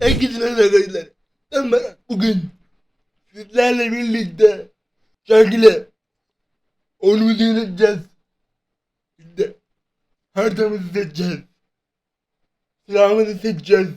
Merhaba arkadaşlar. Ben Baran. Bugün sizlerle birlikte şarkıyla oyunumuzu yöneteceğiz. Şimdi haritamızı seçeceğiz. Silahımızı seçeceğiz.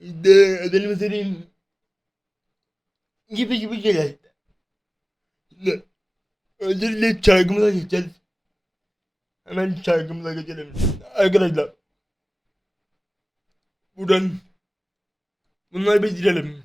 Şimdi ödelimi sereyim. Gibi gibi şeyler. Şimdi öncelikle şarkımıza geçeceğiz. Hemen şarkımıza geçelim. Arkadaşlar buradan bunları bitirelim.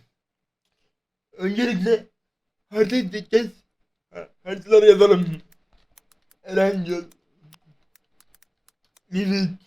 Öncelikle haritayı seçeceğiz. Ha- Haritaları yazalım. Erangel Lirik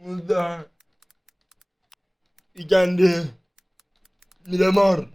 Muzda İkendi Miramar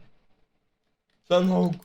Sunhawk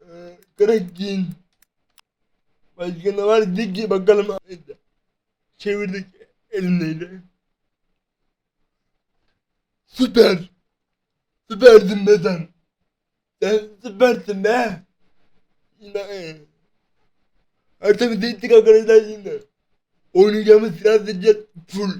ee, Kraken Başka ne var ki bakalım çevirdik elimdeyle. Süper. Süpersin be sen. Sen süpersin be. Yine e. Haritamızı ettik arkadaşlar şimdi. Oynayacağımız silah seçeceğiz full.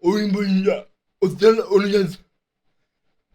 Oyun boyunca. O silahla oynayacağız.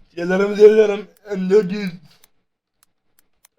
Silahlarımızı yazarım. M400.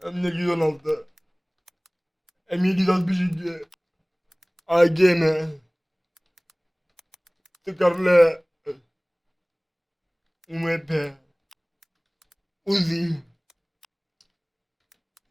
M416. M762. AGM. Skarlı. UMP. Uzi.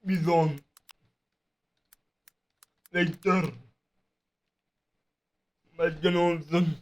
Bizon. Vektör. Başka ne olsun?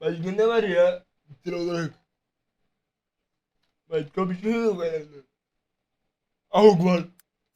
Başka ne var ya? Bitir olarak. Başka bir şey yok herhalde. Avuk var.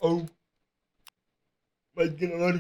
Avuk. Başka ne var?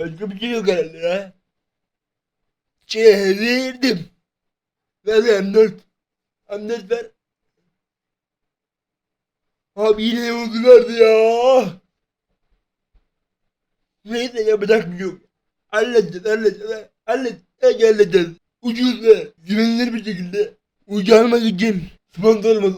Başka bir şey yok herhalde ya. Çevirdim. Ver ver M4. M4 ver. Abi yine yolcu verdi ya. Neyse yapacak bir yok. Halledeceğiz halledeceğiz. Halledeceğiz halledeceğiz. Ucuz ve güvenilir bir şekilde. Ucağıma gideceğim. Sponsor olmaz.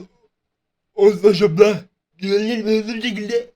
Olsa shop'ta. Güvenilir ve bir şekilde.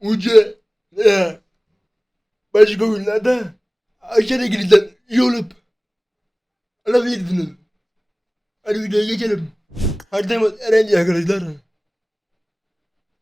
Ucu. Veya başka oyunlarda aşağıda girişten iyi olup alabilirsiniz. Hadi videoya geçelim. Haritamız Erenci arkadaşlar.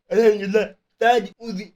Erenci'de sadece Uzi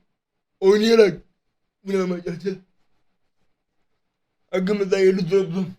oynayarak oynamaya çalışacağız. Hakkımızda hayırlı olsun.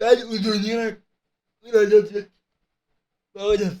Sadece Uzi oynayarak oynamaya çalışacağız. Bakacağız.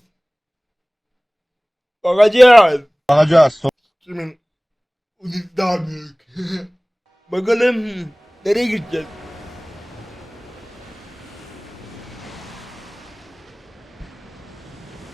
Bakacağız. Bakacağız. Kimin Uzi daha büyük. Bakalım nereye gideceğiz?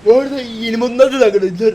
Bu arada yeni mod nasıl arkadaşlar?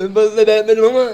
Ben fazla beğenmedim ama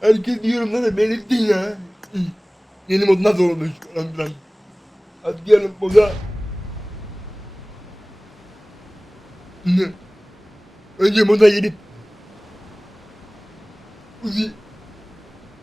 Herkes yorumlara belirttin ya. Yeni mod nasıl olmuş falan filan. Hadi gelin moda. Önce moda girip Uzi.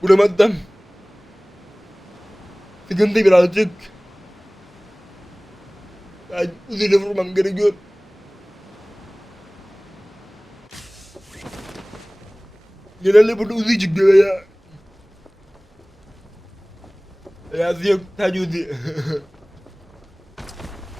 Vuramadım Sıkıntı birazcık. Ben Uzi'yle vurmam gerekiyor. Genelde burada Uzi çıkıyor ya. Beyaz yok sadece Uzi.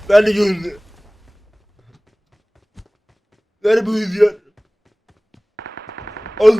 Sadece Uzi. Ver bu Uzi ya Al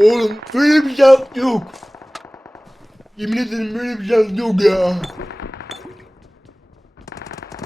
Oğlum böyle bir şans yok. Yemin ederim böyle bir şans yok ya.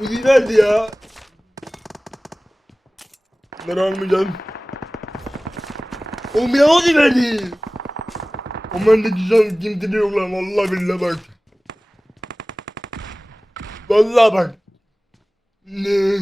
Bu nerede ya? Bunları almayacağım. Oğlum bir hadi verdi. Aman ne güzel kimse yok lan vallahi billahi bak. Vallahi bak. Ne?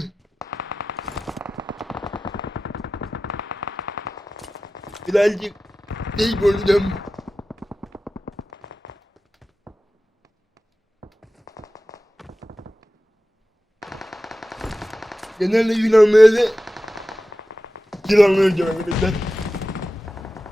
Birazcık gördüm. Genelde almaya da gideceğim arkadaşlar.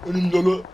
Önüm dolu.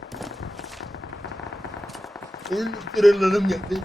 Oyun sıralarım geldi.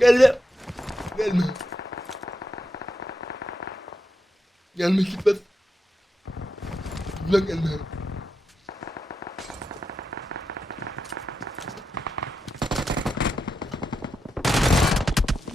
Geldi. Gelme. Gelme gitmez. Lütfen gelme.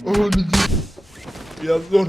Oh diyeyim. Biraz zor.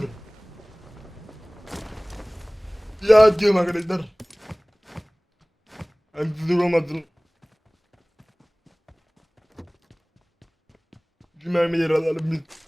Ya atıyorum arkadaşlar. Haksızlık olmasın. Şu mermileri alalım biz.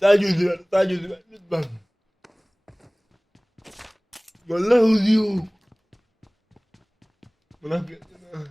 Sağ gözü ver, sağ gözü ver lütfen. Vallahi uzuyor. Ne yapıyorsun? ha?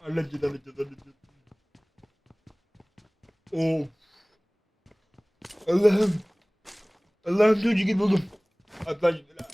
Halledeceğiz, halledeceğiz, halledeceğiz. Of. Allah'ım. Allah'ım çocuk gibi buldum. Atla git lan.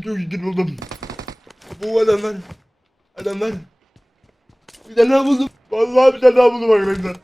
Çocuk gibi buldum. Bu adamlar. Adamlar. Bir tane daha buldum. Vallahi bir tane daha buldum arkadaşlar.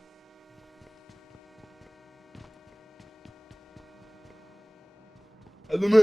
Adamı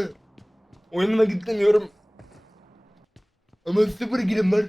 oynamak istemiyorum. Ama sıfır girim var.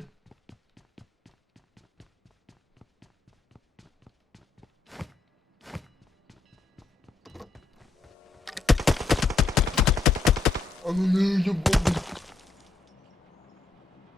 Çok korktum.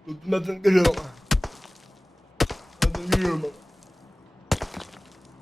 Tutmasın geliyorum. Zaten geliyorum ama.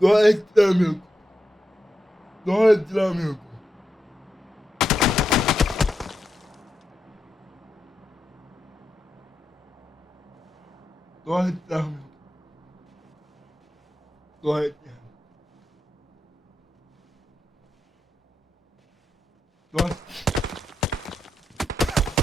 Daha ekstrem yok. Daha ekstrem yok. Daha ekstrem yok. Daha ekstrem.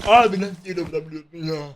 Abi nasıl yere vurabiliyorsun ya?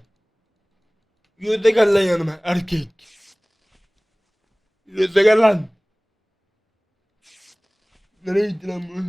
Yüze gel lan yanıma erkek. Yüze gel lan. Nereye gitti lan bu?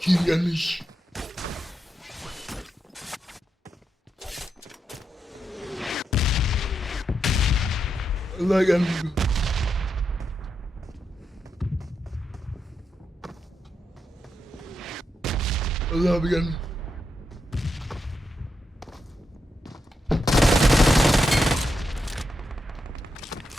Kim gelmiş? Allah gelmiş. Allah abi gelmiş.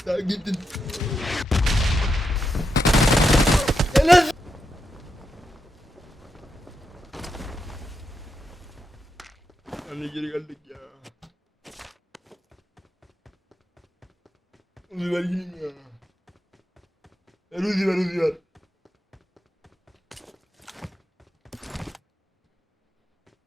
Sen gittin. Gel lan. Anne geri geldik ya. Uzi ver gideyim ya. Ver Uzi ver Uzi ver.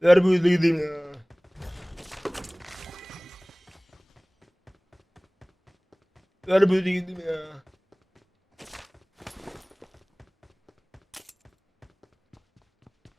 Ver bu Uzi gideyim ya. Ver bu Uzi gideyim ya.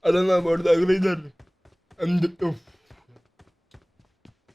Adamlar bu arada arkadaşlar. Hem de of.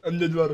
Hem de var.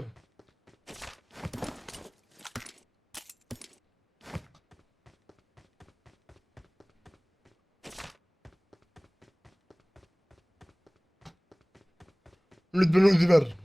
Lütfen Uzi ver.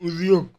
Uzi yok.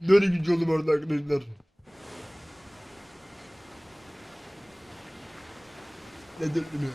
Böyle gücü oldu bu arada arkadaşlar. Ne dedim ya?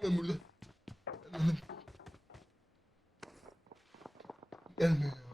Hemen burada. Hemen. Gelme ya.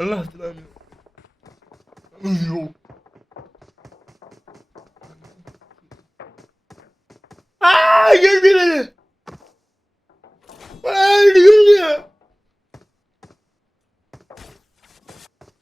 Allah. Uzi yok. Aaa gelmiyor beni. Aaa görmüyor.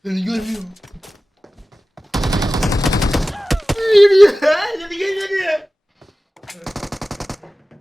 Seni görmüyor. Görmüyor. Seni görmüyor.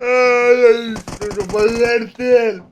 Ay ay. Yersin.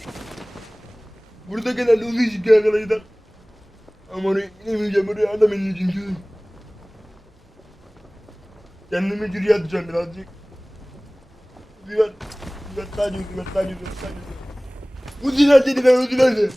Burada gelen uzun çıkıyor arkadaşlar. Ama oraya inemeyeceğim oraya adam elini çünkü. Kendimi geriye atacağım birazcık. Güven. Güven sadece güven sadece güven sadece güven. Uzi nerede ben Uzi nerede?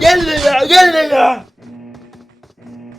Gelme ya gelme ya.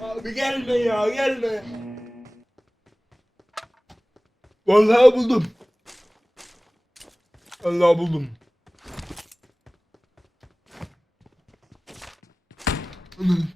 Abi gelme ya gelme. Vallahi buldum. Vallahi buldum. Anam.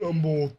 Ulan bot.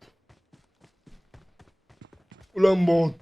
Ulan bot.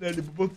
Nerede bu bot?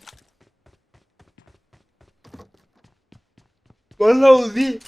Vallahi Uzi.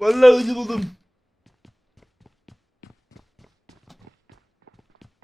Vallahi Uzi buldum.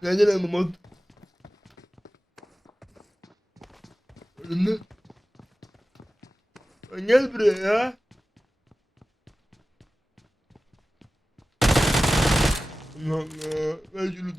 Nerede lan bu bot? Önümde. Lan gel buraya ya. Allah Allah. Ver şunu.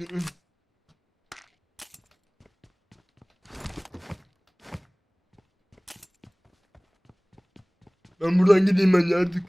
Ben buradan gideyim bence artık.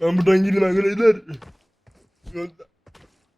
Ben buradan gideyim arkadaşlar.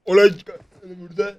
Olay çıkar. Yani burada.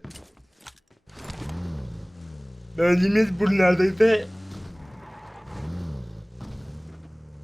Benzimiz bu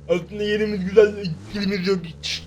Aslında yerimiz güzel, kilimiz yok hiç.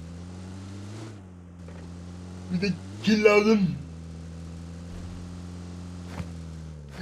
Bir de kil lazım.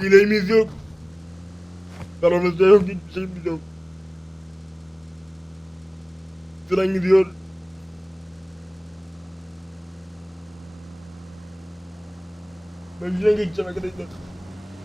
Dileğimiz yok. Paramız da yok, hiçbir şeyimiz yok. Tren gidiyor. Ben şuna geçeceğim arkadaşlar.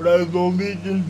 Biraz olduğu için.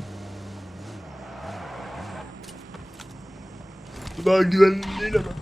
Bu daha güvenli değil ama.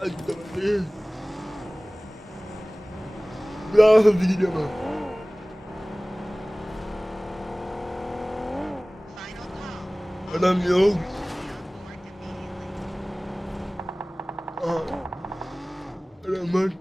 Hadi tamam değil. Daha hızlı gidiyor ama. Adam yok. Aha. Adam var.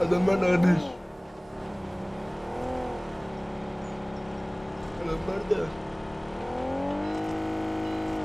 Adam var kardeş. Adam var da.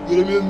Göremiyorum.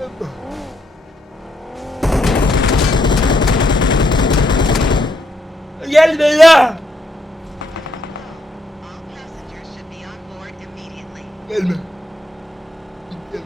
Yapma. Gelme ya! Gelme. Git gelme.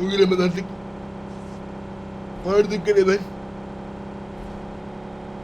O gelemez artık. Gelemez.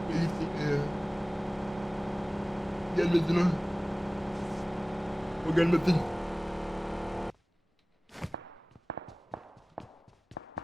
Gittik ya. Gelmesin o. Gelmesin.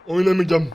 Oynamayacağım.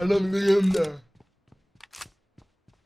Adam görüyorum da.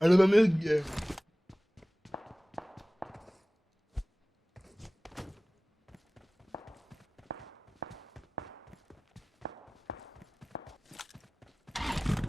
Arabam yok ki.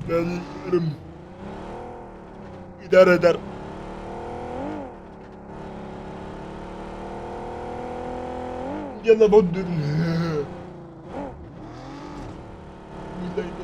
Ben yarım. İdare eder. Yana bot dön. Buradaydı.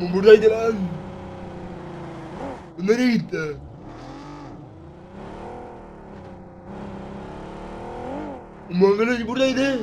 Bu buradaydı lan. Nereye gitti? Muamele buradaydı.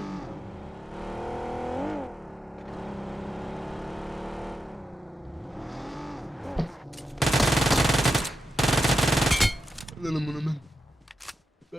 Lan bunu ben.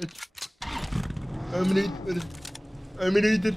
Kaç. Amine gitmedi. Amine gittir.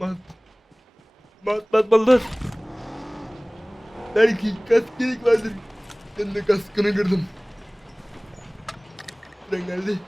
Bak. Bak bak bak bak. Belki kask gerek vardır. Ben de kaskını kırdım. Tren geldi.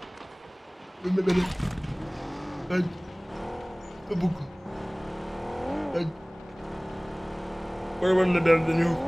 Dönme beni. Ben. Çabuk. Ben. Arabanın da derdin yok.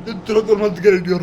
Bir de trafik olması gerekiyor.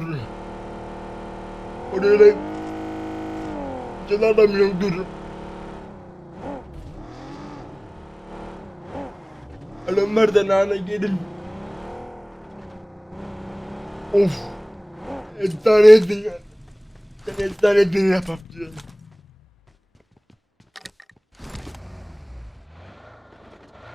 Oraya da... Cezalar yoktur. Alın nerede nane gelin. Of. Efsanesin ya. Sen efsanesin ya PUBG.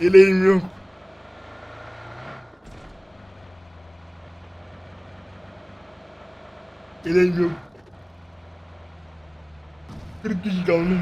Dileğim yok. Dileğim yok. 40 kişi kalmış.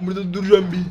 Burada duracağım bir.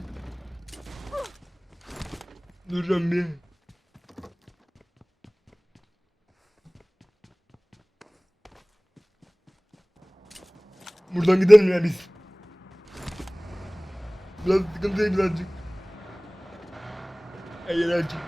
Duracağım bir. Buradan gidelim ya biz. Biraz sıkıntıya birazcık. Hayır açık.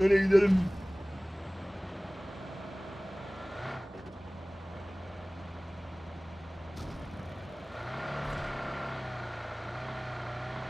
Nereye gidelim?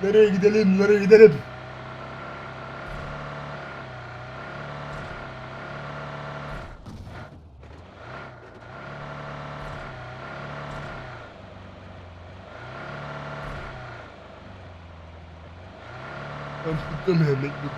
Nereye gidelim? Nereye gidelim? Ben ya bekle.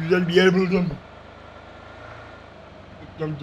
Güzel bir yer bulacağım. Bakacağım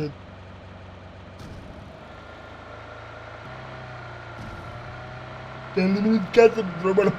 Kendimi dikkatle duramadım.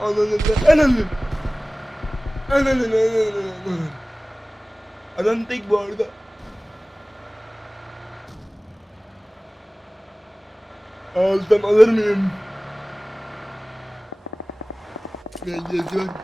Ananı ananı. Ananı ananı Adam tek bu arada. Alsam alır mıyım? Ben geziyorum.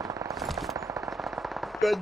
Ben...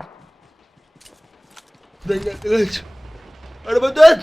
Ben geldim. Araba dön!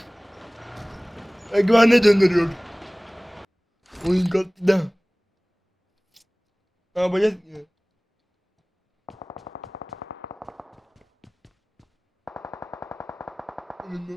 Ben güvenliğe döndürüyorum. Oyun kalktı. Ne yapacağız ki?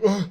Ah.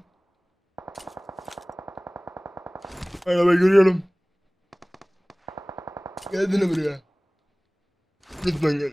Araba görüyorum. Geldin buraya. Lütfen gel.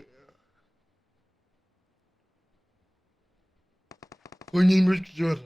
10-25 kişi var.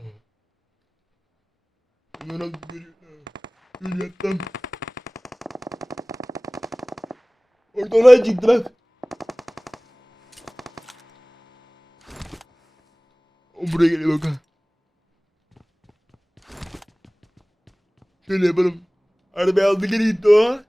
Bunları alıp görüyorum. Gül yattım. Orada olay çıktı bak. O buraya geliyor bak. Şöyle yapalım. Arabayı aldı geri gitti o.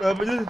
Ne yapacağız?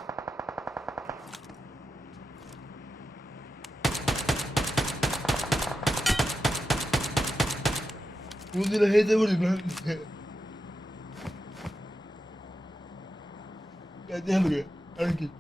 Uzun hede vurdum lan. Ya buraya. Hareket.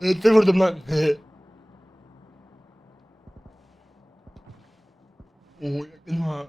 Hede vurdum lan. Oo yakın ha.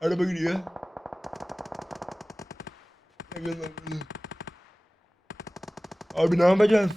Araba gidiyor. Yakın lan. Abi ne yapacağız?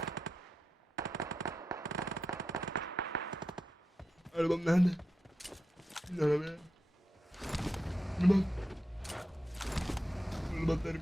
Arabam nerede? Bir arabaya. Bak. Bakarım.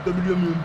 Atabiliyor muyum?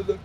Atak.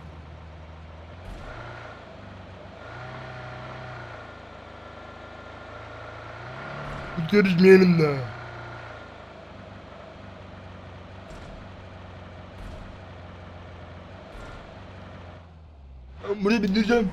Tutuyoruz mu yanında? Ben buraya bindireceğim.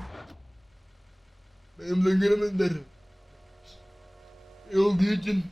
Benimle gelemezler. İyi olduğu için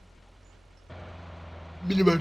beni ver.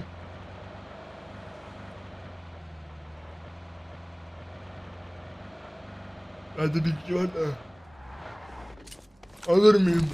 Hadi bir kişi var da. Alır mıyım?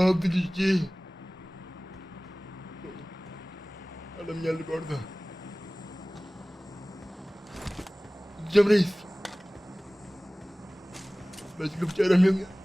Altı kişi. Adam geldi bu arada. Gideceğim reis. Başka bir çarem yok ya.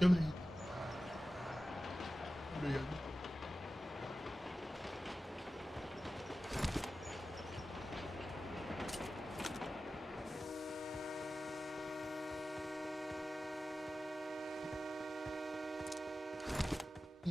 Gel buraya gel. Buraya gel.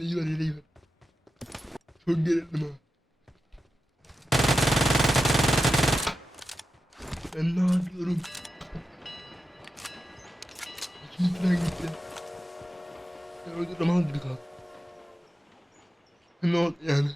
İyi ver. Çok gerildim ha. Oldu yani?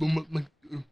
Bomba atmak istiyorum.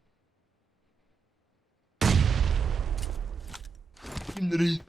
Şimdi reis.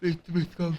Face to face kaldık.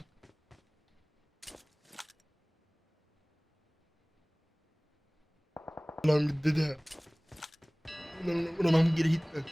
Lan gitti de. Ulan vuramam geri gitme.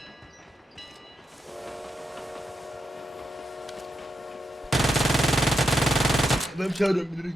Adam çağırıyorum bilerek.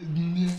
Geldim diye.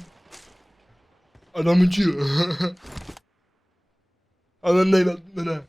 Adam uçuyor. Alandayım altından ha.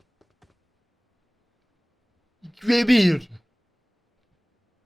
2 ve 1.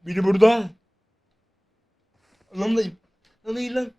Biri burada. Alandayım. Lan iyi lan.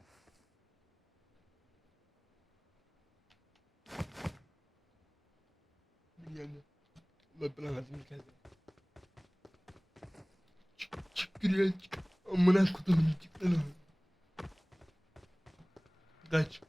Bir geldi. Allah belanı versin bir geldi. Çık, çık. Amına kutumun çık lan. Kaç.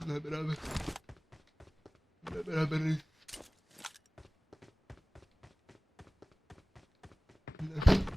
Bununla beraber. Bununla beraberiz. Bununla-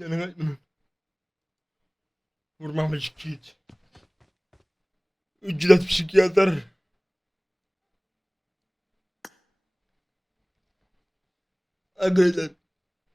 Yanına gitme. Vurmamış hiç. Ücret psikiyatr. Arkadaşlar.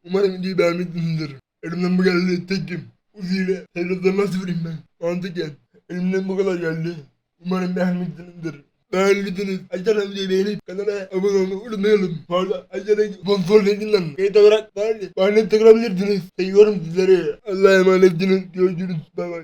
Umarım videoyu beğenmişsinizdir. Elimden bu geldi tekim. Uziyle evlatları nasıl vurayım ben? Mantıken. Elimden bu kadar geldi. Umarım beğenmişsinizdir. Beğendiyseniz aşağıdan videoyu beğenip kanala abone olmayı unutmayalım. Bu arada aşağıdan sponsor linkinden kayıt olarak bana tıklayabilirsiniz. Seviyorum sizleri. Allah'a emanetsiniz. Görüşürüz. Bye bye.